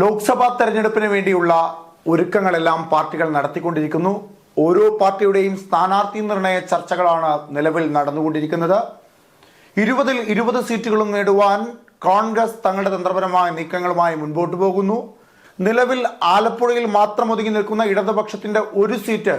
ലോക്സഭാ തെരഞ്ഞെടുപ്പിന് വേണ്ടിയുള്ള ഒരുക്കങ്ങളെല്ലാം പാർട്ടികൾ നടത്തിക്കൊണ്ടിരിക്കുന്നു. ഓരോ പാർട്ടിയുടെയും സ്ഥാനാർത്ഥി നിർണയ ചർച്ചകളാണ് നിലവിൽ നടന്നുകൊണ്ടിരിക്കുന്നത്. ഇരുപതിൽ ഇരുപത് സീറ്റുകളും നേടുവാൻ കോൺഗ്രസ് തങ്ങളുടെ തന്ത്രപരമായ നീക്കങ്ങളുമായി മുൻപോട്ട് പോകുന്നു. നിലവിൽ ആലപ്പുഴയിൽ മാത്രം ഒതുങ്ങി നിൽക്കുന്ന ഇടതുപക്ഷത്തിന്റെ ഒരു സീറ്റ്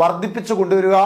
വർദ്ധിപ്പിച്ചു കൊണ്ടുവരിക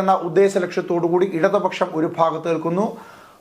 എന്ന ഉദ്ദേശ ലക്ഷ്യത്തോടുകൂടി ഇടതുപക്ഷം ഒരു ഭാഗത്ത് നിൽക്കുന്നു.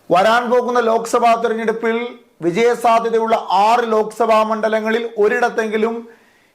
വരാൻ പോകുന്ന ലോക്സഭാ തെരഞ്ഞെടുപ്പിൽ വിജയസാധ്യതയുള്ള ആറ് ലോക്സഭാ മണ്ഡലങ്ങളിൽ ഒരിടത്തെങ്കിലും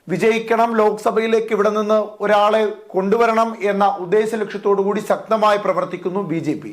വിജയിക്കണം ലോക്സഭയിലേക്ക് ഇവിടെ നിന്ന് ഒരാളെ കൊണ്ടുവരണം എന്ന ഉദ്ദേശ ലക്ഷ്യത്തോടുകൂടി ശക്തമായി പ്രവർത്തിക്കുന്നു ബി ജെ പി.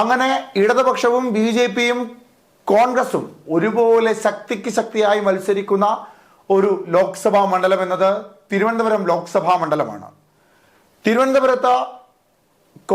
അങ്ങനെ ഇടതുപക്ഷവും ബി ജെ പിയും കോൺഗ്രസും ഒരുപോലെ ശക്തിക്ക് ശക്തിയായി മത്സരിക്കുന്ന ഒരു ലോക്സഭാ മണ്ഡലം എന്നത് തിരുവനന്തപുരം ലോക്സഭാ മണ്ഡലമാണ്. തിരുവനന്തപുരത്ത്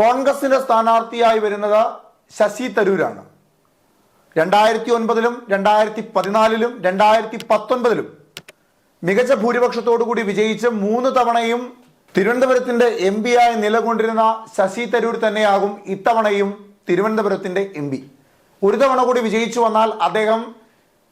കോൺഗ്രസിന്റെ സ്ഥാനാർത്ഥിയായി വരുന്നത് ശശി തരൂരാണ്. രണ്ടായിരത്തി ഒൻപതിലും രണ്ടായിരത്തി പതിനാലിലും രണ്ടായിരത്തി പത്തൊൻപതിലും മികച്ച ഭൂരിപക്ഷത്തോടു കൂടി വിജയിച്ച് മൂന്ന് തവണയും തിരുവനന്തപുരത്തിന്റെ എം പി ആയി നിലകൊണ്ടിരുന്ന ശശി തരൂർ തന്നെയാകും ഇത്തവണയും തിരുവനന്തപുരത്തിന്റെ എം പി. ഒരു തവണ കൂടി വിജയിച്ചു വന്നാൽ അദ്ദേഹം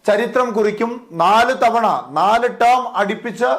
ചരിത്രം കുറിക്കും. നാല് തവണ നാല് ടേം അടുപ്പിച്ച്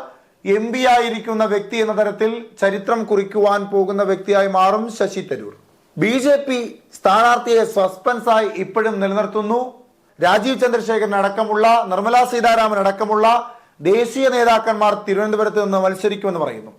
എം പി ആയിരിക്കുന്ന വ്യക്തി എന്ന തരത്തിൽ ചരിത്രം കുറിക്കുവാൻ പോകുന്ന വ്യക്തിയായി മാറും Shashi Tharoor. B J P സ്ഥാനാർത്ഥിയെ സസ്പെൻസായി ഇപ്പോഴും നിലനിർത്തുന്നു. രാജീവ് ചന്ദ്രശേഖരൻ അടക്കമുള്ള നിർമ്മലാ സീതാരാമൻ അടക്കമുള്ള ദേശീയ നേതാക്കന്മാർ തിരുവനന്തപുരത്ത് നിന്ന് മത്സരിക്കുമെന്ന് പറയുന്നു.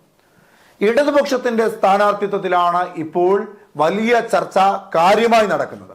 ഇടതുപക്ഷത്തിന്റെ സ്ഥാനാർത്ഥിത്വത്തിലാണ് ഇപ്പോൾ വലിയ ചർച്ച കാര്യമായി നടക്കുന്നത്.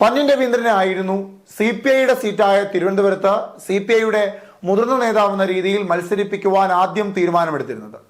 പന്നിൻ രവീന്ദ്രനെ ആയിരുന്നു സി പി ഐയുടെ സീറ്റായ തിരുവനന്തപുരത്ത് സി പി ഐയുടെ മുതിർന്ന നേതാവെന്ന രീതിയിൽ മത്സരിപ്പിക്കുവാൻ ആദ്യം തീരുമാനമെടുത്തിരുന്നത്.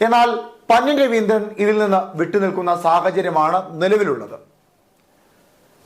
എന്നാൽ പന്നിൻ രവീന്ദ്രൻ ഇതിൽ നിന്ന് വിട്ടുനിൽക്കുന്ന സാഹചര്യമാണ് നിലവിലുള്ളത്.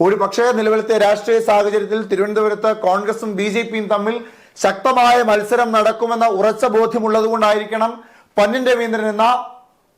ഒരു പക്ഷേ നിലവിലത്തെ രാഷ്ട്രീയ സാഹചര്യത്തിൽ തിരുവനന്തപുരത്ത് കോൺഗ്രസും ബി ജെ പിയും തമ്മിൽ ശക്തമായ മത്സരം നടക്കുമെന്ന ഉറച്ച ബോധ്യമുള്ളത് കൊണ്ടായിരിക്കണം പന്നിൻ രവീന്ദ്രൻ എന്ന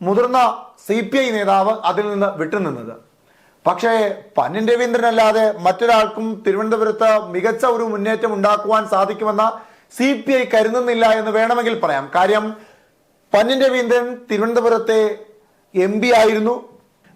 മുതിർന്ന സി പി ഐ നേതാവ് അതിൽ നിന്ന് വിട്ടുനിന്നത്. പക്ഷേ പന്നിൻ രവീന്ദ്രൻ അല്ലാതെ മറ്റൊരാൾക്കും തിരുവനന്തപുരത്ത് മികച്ച ഒരു മുന്നേറ്റം ഉണ്ടാക്കുവാൻ സാധിക്കുമെന്ന സി പി ഐ കരുതുന്നില്ല എന്ന് വേണമെങ്കിൽ പറയാം. കാര്യം പന്നിൻ രവീന്ദ്രൻ തിരുവനന്തപുരത്തെ എം പി ആയിരുന്നു.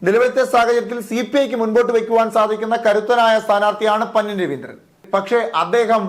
നിലവിലത്തെ സാഹചര്യത്തിൽ സി പി ഐക്ക് മുൻപോട്ട് വയ്ക്കുവാൻ സാധിക്കുന്ന കരുത്തനായ സ്ഥാനാർത്ഥിയാണ് പന്നിൻ രവീന്ദ്രൻ പക്ഷേ അദ്ദേഹം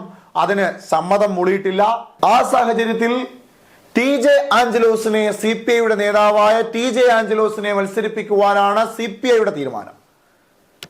അതിന് സമ്മതം മുളിയിട്ടില്ല. ആ സാഹചര്യത്തിൽ ടി ജെ ആഞ്ചലോസിനെ സി പി ഐയുടെ നേതാവായ ടി ജെ ആഞ്ചലോസിനെ മത്സരിപ്പിക്കുവാനാണ് സി പി ഐയുടെ തീരുമാനം.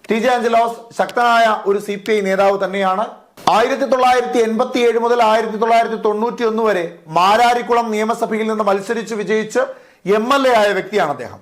ടി ജെ ആഞ്ചലോസ് ശക്തനായ ഒരു സി പി ഐ നേതാവ് തന്നെയാണ്. ആയിരത്തി തൊള്ളായിരത്തി എൺപത്തി ഏഴ് മുതൽ ആയിരത്തി തൊള്ളായിരത്തി തൊണ്ണൂറ്റി ഒന്ന് വരെ മാരാരിക്കുളം നിയമസഭയിൽ നിന്ന് മത്സരിച്ച് വിജയിച്ച് എം എൽ എ ആയ വ്യക്തിയാണ് അദ്ദേഹം.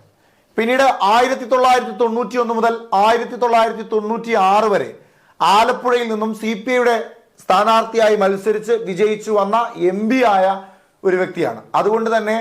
പിന്നീട് ആയിരത്തി തൊള്ളായിരത്തി തൊണ്ണൂറ്റി ഒന്ന് മുതൽ ആയിരത്തി തൊള്ളായിരത്തി തൊണ്ണൂറ്റി ആറ് വരെ ആലപ്പുഴയിൽ നിന്നും സി പി ഐയുടെ സ്ഥാനാർത്ഥിയായി മത്സരിച്ച് വിജയിച്ചു വന്ന എം പി ആയ ഒരു വ്യക്തിയാണ്. അതുകൊണ്ട് തന്നെ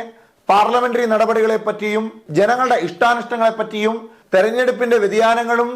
പാർലമെന്ററി നടപടികളെ പറ്റിയും ജനങ്ങളുടെ ഇഷ്ടാനിഷ്ടങ്ങളെ പറ്റിയും തെരഞ്ഞെടുപ്പിന്റെ വ്യതിയാനങ്ങളും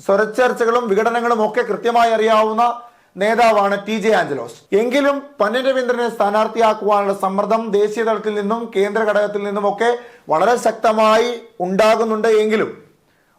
സ്വരച്ചേർച്ചകളും വിഘടനങ്ങളും ഒക്കെ കൃത്യമായി അറിയാവുന്ന നേതാവാണ് ടി ജെ ആഞ്ചലോസ്. എങ്കിലും പന്നിൻ രവീന്ദ്രനെ സ്ഥാനാർത്ഥിയാക്കുവാനുള്ള സമ്മർദ്ദം ദേശീയ തലത്തിൽ നിന്നും കേന്ദ്ര ഘടകത്തിൽ നിന്നുമൊക്കെ വളരെ ശക്തമായി ഉണ്ടാകുന്നുണ്ട് എങ്കിലും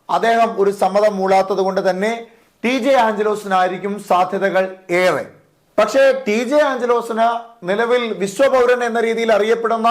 അദ്ദേഹം ഒരു സമ്മതം മൂളാത്തത് കൊണ്ട് തന്നെ ടി ജെ ആഞ്ചലോസിനായിരിക്കും സാധ്യതകൾ ഏറെ. പക്ഷേ ടി ജെ ആഞ്ചലോസിന് നിലവിൽ വിശ്വപൗരൻ എന്ന രീതിയിൽ അറിയപ്പെടുന്ന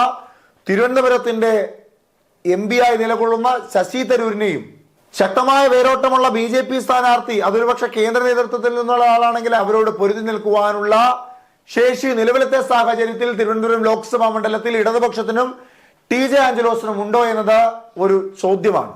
തിരുവനന്തപുരത്തിന്റെ എം പി ആയി നിലകൊള്ളുന്ന ശശി തരൂരിനെയും ശക്തമായ വേരോട്ടമുള്ള ബി ജെ പി സ്ഥാനാർത്ഥി അതൊരുപക്ഷെ കേന്ദ്ര നേതൃത്വത്തിൽ നിന്നുള്ള ആളാണെങ്കിൽ അവരോട് പൊരുതി നിൽക്കുവാനുള്ള ശേഷി നിലവിലത്തെ സാഹചര്യത്തിൽ തിരുവനന്തപുരം ലോക്സഭാ മണ്ഡലത്തിൽ ഇടതുപക്ഷത്തിനും ടി ജെ ആഞ്ചലോസിനും ഉണ്ടോ എന്നത് ഒരു ചോദ്യമാണ്.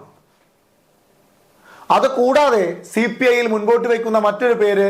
അത് കൂടാതെ സി പി ഐയിൽ മുൻപോട്ട് വയ്ക്കുന്ന മറ്റൊരു പേര്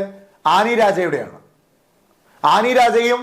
ആനി രാജയുടെയാണ്. ആനി രാജയും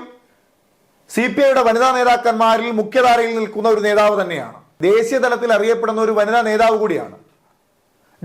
സി പി ഐയുടെ വനിതാ നേതാക്കന്മാരിൽ മുഖ്യധാരയിൽ നിൽക്കുന്ന ഒരു നേതാവ് തന്നെയാണ്. ദേശീയ തലത്തിൽ അറിയപ്പെടുന്ന ഒരു വനിതാ നേതാവ് കൂടിയാണ്.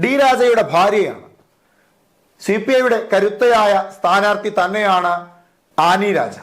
ഡി രാജയുടെ ഭാര്യയാണ്. സി പി ഐയുടെ കരുത്തയായ സ്ഥാനാർത്ഥി തന്നെയാണ് ആനി രാജ.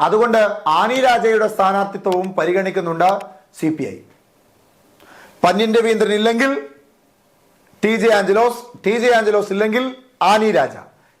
അതുകൊണ്ട് ആനി രാജയുടെ സ്ഥാനാർത്ഥിത്വവും പരിഗണിക്കുന്നുണ്ട് C P I Pannyan Raveendran ഇല്ലെങ്കിൽ T J Angelos T J Angelos ഇല്ലെങ്കിൽ ആനി രാജ.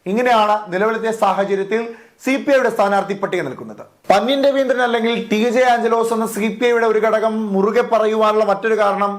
ഇങ്ങനെയാണ് നിലവിലത്തെ സാഹചര്യത്തിൽ സി പി ഐയുടെ സ്ഥാനാർത്ഥി പട്ടിക നിൽക്കുന്നത്. പന്നിൻ രവീന്ദ്രൻ അല്ലെങ്കിൽ ടി ജെ ആഞ്ചലോസ് എന്ന സി പി ഐയുടെ ഒരു ഘടകം മുറുകെ പറയുവാനുള്ള മറ്റൊരു കാരണം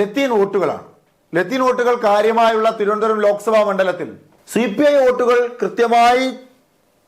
ലത്തീൻ വോട്ടുകളാണ്. ലത്തീൻ വോട്ടുകൾ കാര്യമായുള്ള തിരുവനന്തപുരം ലോക്സഭാ മണ്ഡലത്തിൽ സി പി ഐ വോട്ടുകൾ കൃത്യമായി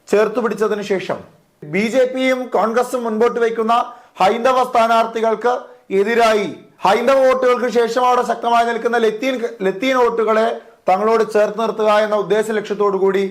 ചേർത്തു പിടിച്ചതിന് ശേഷം ബി ജെ പിയും കോൺഗ്രസും മുൻപോട്ട് വയ്ക്കുന്ന ഹൈന്ദവ സ്ഥാനാർത്ഥികൾക്ക് എതിരായി ഹൈന്ദവ വോട്ടുകൾക്ക് ശേഷം അവിടെ ശക്തമായി നിൽക്കുന്ന ലത്തീൻ ലത്തീൻ വോട്ടുകളെ തങ്ങളോട് ചേർത്ത് നിർത്തുക എന്ന ഉദ്ദേശ ലക്ഷ്യത്തോടു കൂടി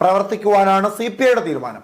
പ്രവർത്തിക്കുവാനാണ് സി പി ഐയുടെ തീരുമാനം.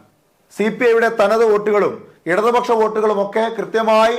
സി പി ഐയുടെ തനത് വോട്ടുകളും ഇടതുപക്ഷ വോട്ടുകളും ഒക്കെ കൃത്യമായി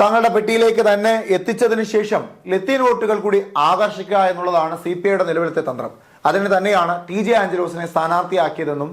തങ്ങളുടെ പെട്ടിയിലേക്ക് തന്നെ എത്തിച്ചതിന് ശേഷം ലത്തീൻ വോട്ടുകൾ കൂടി ആകർഷിക്കുക എന്നുള്ളതാണ് സി പി ഐയുടെ നിലവിലത്തെ തന്ത്രം. അതിന് തന്നെയാണ് ടി ജെ ആഞ്ചലോസിനെ സ്ഥാനാർത്ഥിയാക്കിയതെന്നും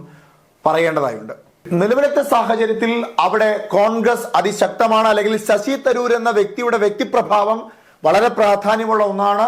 പറയേണ്ടതായുണ്ട്. നിലവിലത്തെ സാഹചര്യത്തിൽ അവിടെ കോൺഗ്രസ് അതിശക്തമാണ് അല്ലെങ്കിൽ ശശി തരൂർ എന്ന വ്യക്തിയുടെ വ്യക്തിപ്രഭാവം വളരെ പ്രാധാന്യമുള്ള ഒന്നാണ്.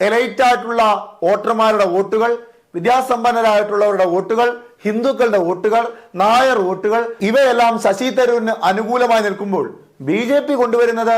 എലൈറ്റ് ആയിട്ടുള്ള വോട്ടർമാരുടെ വോട്ടുകൾ വിദ്യാസമ്പന്നരായിട്ടുള്ളവരുടെ വോട്ടുകൾ ഹിന്ദുക്കളുടെ വോട്ടുകൾ നായർ വോട്ടുകൾ ഇവയെല്ലാം ശശി തരൂരിന് അനുകൂലമായി നിൽക്കുമ്പോൾ ബി ജെ പി കൊണ്ടുവരുന്നത്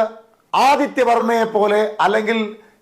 ആദിത്യവർമ്മയെ പോലെ അല്ലെങ്കിൽ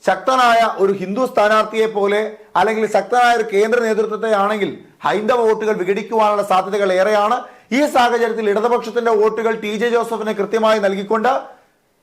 ശക്തനായ ഒരു ഹിന്ദു സ്ഥാനാർത്ഥിയെ പോലെ അല്ലെങ്കിൽ ശക്തനായ ഒരു കേന്ദ്ര നേതൃത്വത്തെ ആണെങ്കിൽ ഹൈന്ദവ വോട്ടുകൾ വിഘടിക്കുവാനുള്ള സാധ്യതകൾ ഏറെയാണ്. ഈ സാഹചര്യത്തിൽ ഇടതുപക്ഷത്തിന്റെ വോട്ടുകൾ ടി ജെ ജോസഫിന് കൃത്യമായി നൽകിക്കൊണ്ട്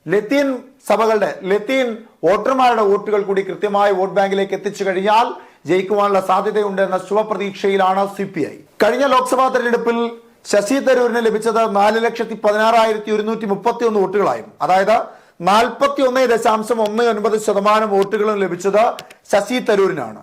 ലത്തീൻ സഭകളുടെ ലത്തീൻ വോട്ടർമാരുടെ വോട്ടുകൾ കൂടി കൃത്യമായി വോട്ട് ബാങ്കിലേക്ക് എത്തിച്ചു കഴിഞ്ഞാൽ ജയിക്കുവാനുള്ള സാധ്യതയുണ്ട് എന്ന ശുഭപ്രതീക്ഷയിലാണ് സി കഴിഞ്ഞ ലോക്സഭാ തെരഞ്ഞെടുപ്പിൽ ശശി തരൂരിന് ലഭിച്ചത് നാല് ലക്ഷത്തി പതിനാറായിരത്തി ഒരുന്നൂറ്റി മുപ്പത്തി ഒന്ന് വോട്ടുകളായും. അതായത് നാൽപ്പത്തി ഒന്ന് ദശാംശം ഒന്ന് ഒൻപത് ശതമാനം വോട്ടുകളും ലഭിച്ചത് ശശി തരൂരിനാണ്.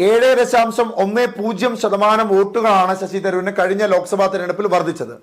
ഏഴ് ദശാംശം ഒന്ന് പൂജ്യം ശതമാനം വോട്ടുകളാണ് ശശി തരൂരിന് കഴിഞ്ഞ ലോക്സഭാ തെരഞ്ഞെടുപ്പിൽ വർദ്ധിച്ചത്.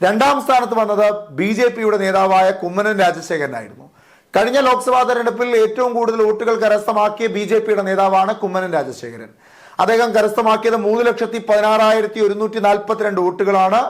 രണ്ടാം സ്ഥാനത്ത് വന്നത് ബി ജെ പിയുടെ നേതാവായ കുമ്മനം രാജശേഖരനായിരുന്നു. കഴിഞ്ഞ ലോക്സഭാ തെരഞ്ഞെടുപ്പിൽ ഏറ്റവും കൂടുതൽ വോട്ടുകൾ കരസ്ഥമാക്കിയ ബി ജെ പിയുടെ നേതാവാണ് കുമ്മനൻ രാജശേഖരൻ. അദ്ദേഹം കരസ്ഥമാക്കിയത് മൂന്ന് ലക്ഷത്തി പതിനാറായിരത്തി ഒരുന്നൂറ്റി നാൽപ്പത്തിരണ്ട് വോട്ടുകളാണ്.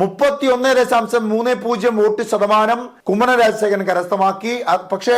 മുപ്പത്തി ഒന്ന് ദശാംശം മൂന്ന് പൂജ്യം വോട്ട് ശതമാനം കുമ്മന രാജശേഖരൻ കരസ്ഥമാക്കി. പക്ഷേ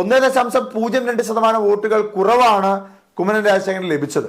ഒന്ന് ദശാംശം പൂജ്യം രണ്ട് ശതമാനം വോട്ടുകൾ കുറവാണ് കുമ്മനം രാജശേഖരൻ ലഭിച്ചത്.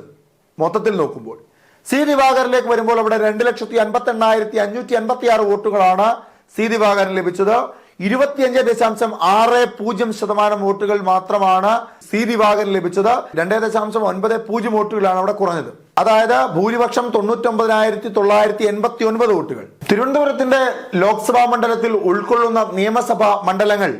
മൊത്തത്തിൽ നോക്കുമ്പോൾ. സി ദിവാകറിലേക്ക് വരുമ്പോൾ അവിടെ രണ്ട് ലക്ഷത്തി അൻപത്തി എണ്ണായിരത്തി അഞ്ഞൂറ്റി അൻപത്തി ആറ് വോട്ടുകളാണ് സി ദിവാകരൻ ലഭിച്ചത്. ഇരുപത്തിയഞ്ച് ദശാംശം ആറ് പൂജ്യം ശതമാനം വോട്ടുകൾ മാത്രമാണ് സി ദിവാകരൻ ലഭിച്ചത്. രണ്ടേ ദശാംശം ഒൻപത് പൂജ്യം വോട്ടുകളാണ് അവിടെ കുറഞ്ഞത്. അതായത് ഭൂരിപക്ഷം തൊണ്ണൂറ്റൊമ്പതിനായിരത്തി തൊള്ളായിരത്തി എൺപത്തി ഒൻപത് വോട്ടുകൾ. തിരുവനന്തപുരത്തിന്റെ ലോക്സഭാ മണ്ഡലത്തിൽ ഉൾക്കൊള്ളുന്ന നിയമസഭാ മണ്ഡലങ്ങൾ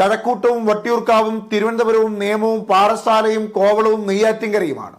കഴക്കൂട്ടവും വട്ടിയൂർക്കാവും തിരുവനന്തപുരവും നിയമവും പാറശാലയും കോവളവും നെയ്യാറ്റിങ്കരയുമാണ്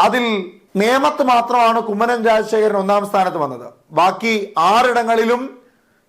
അതിൽ നേമത്ത് മാത്രമാണ് കുമ്മനം രാജശേഖരൻ ഒന്നാം സ്ഥാനത്ത് വന്നത്. ബാക്കി ആറിടങ്ങളിലും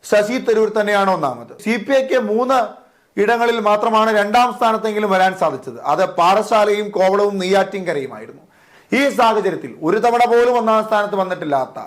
ശശി തരൂർ തന്നെയാണ് ഒന്നാമത്. സി പി ഐക്ക് മൂന്ന് ഇടങ്ങളിൽ മാത്രമാണ് രണ്ടാം സ്ഥാനത്തെങ്കിലും വരാൻ സാധിച്ചത്. അത് പാറശാലയും കോവളവും നെയ്യാറ്റിൻകരയുമായിരുന്നു. ഈ സാഹചര്യത്തിൽ ഒരു തവണ പോലും ഒന്നാം സ്ഥാനത്ത് വന്നിട്ടില്ലാത്ത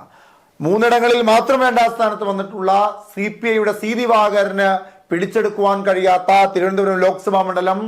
മൂന്നിടങ്ങളിൽ മാത്രം രണ്ടാം സ്ഥാനത്ത് വന്നിട്ടുള്ള സി പി ഐയുടെ സി ദിവാകരന് പിടിച്ചെടുക്കുവാൻ കഴിയാത്ത തിരുവനന്തപുരം ലോക്സഭാ മണ്ഡലം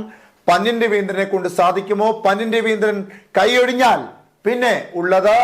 പന്നിൻ രവീന്ദ്രനെ കൊണ്ട് സാധിക്കുമോ? പന്നിൻ രവീന്ദ്രൻ കൈയൊഴിഞ്ഞാൽ പിന്നെ ഉള്ളത്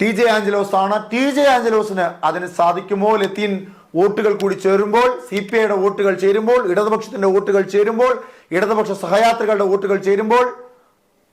ടി ജെ ആഞ്ചലോസ് ആണ് ടി ജെ ആഞ്ചലോസിന് അതിന് സാധിക്കുമോ? ലത്തീൻ വോട്ടുകൾ കൂടി ചേരുമ്പോൾ സി പി ഐയുടെ വോട്ടുകൾ ചേരുമ്പോൾ ഇടതുപക്ഷത്തിന്റെ വോട്ടുകൾ ചേരുമ്പോൾ ഇടതുപക്ഷ സഹയാത്രികളുടെ വോട്ടുകൾ ചേരുമ്പോൾ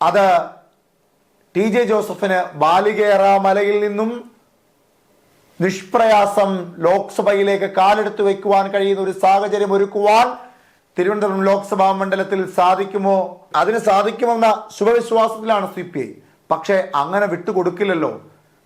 അത് ടി ജെ ജോസഫിന് ബാലികേറ മലയിൽ നിന്നും നിഷ്പ്രയാസം ലോക്സഭയിലേക്ക് കാലെടുത്തു വെക്കുവാൻ കഴിയുന്ന ഒരു സാഹചര്യം ഒരുക്കുവാൻ തിരുവനന്തപുരം ലോക്സഭാ മണ്ഡലത്തിൽ സാധിക്കുമോ? അതിന് സാധിക്കുമെന്ന ശുഭവിശ്വാസത്തിലാണ് സി പി ഐ. പക്ഷേ അങ്ങനെ വിട്ടുകൊടുക്കില്ലല്ലോ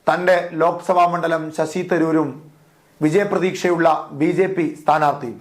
തന്റെ ലോക്സഭാ മണ്ഡലം ശശി തരൂരും. വിജയപ്രതീക്ഷയുള്ള ബി ജെ പി സ്ഥാനാർത്ഥിയും